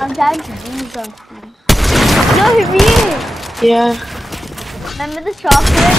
I'm down to do something. Steam. No, hit me! Yeah. Remember the chocolate?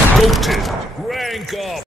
Rank up.